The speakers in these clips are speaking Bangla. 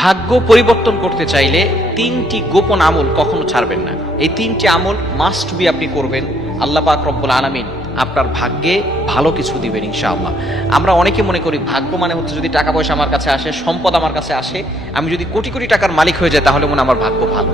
ভাগ্য পরিবর্তন করতে চাইলে তিনটি গোপন আমল কখনো ছাড়বেন না। এই তিনটি আমল মাস্ট বি আপনি করবেন। আল্লাহ পাক রব্বুল আলামিন আপনার ভাগ্যে ভালো কিছু দিবেন ইনশাআল্লাহ। আমরা অনেকে মনে করি ভাগ্য মানে হচ্ছে যদি টাকা পয়সা আমার কাছে আসে, সম্পদ আমার কাছে আসে, আমি যদি কোটি কোটি টাকার মালিক হয়ে যাই তাহলে মনে আমার ভাগ্য ভালো।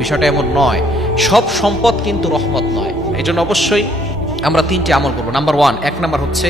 বিষয়টা এমন নয়, সব সম্পদ কিন্তু রহমত নয়। এই জন্য অবশ্যই আমরা তিনটি আমল করব। নাম্বার ওয়ান এক নাম্বার হচ্ছে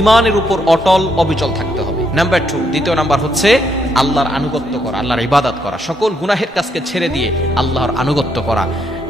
ইমানের উপর অটল অবিচল থাকতে হবে। নাম্বার টু দ্বিতীয় নাম্বার হচ্ছে আল্লাহর আনুগত্য করা, আল্লাহর ইবাদত করা। সকল গুনাহের কাজকে ছেড়ে দিয়ে আল্লাহর আনুগত্য করা।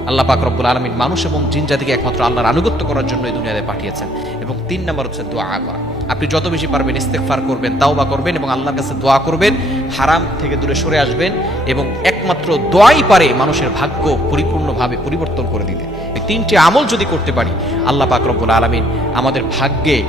আল্লাহ পাক রব্বুল আলমিন মানুষ এবং জিন জাতিকে একমাত্র আল্লাহর আনুগত্য করার জন্য এই দুনিয়াতে পাঠিয়েছেন। এবং তিন নাম্বার হচ্ছে দোয়া করা। আপনি যত বেশি পারবেন ইস্তেকফার করবেন, তাওবা করবেন এবং আল্লাহর কাছে দোয়া করবেন, হারাম থেকে দূরে সরে আসবেন এবং একমাত্র দোয়াই পারে মানুষের ভাগ্য পরিপূর্ণভাবে পরিবর্তন করে দিতে। এই তিনটি আমল যদি করতে পারি, আল্লাহ পাক রব্বুল আলমিন আমাদের ভাগ্যে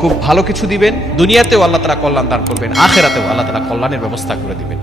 খুব ভালো কিছু দিবেন, দুনিয়াতেও আল্লাহ তারা কল্যাণ দান করবেন, আখেরাতেও আল্লাহ তারা কল্যাণের ব্যবস্থা করে দিবেন।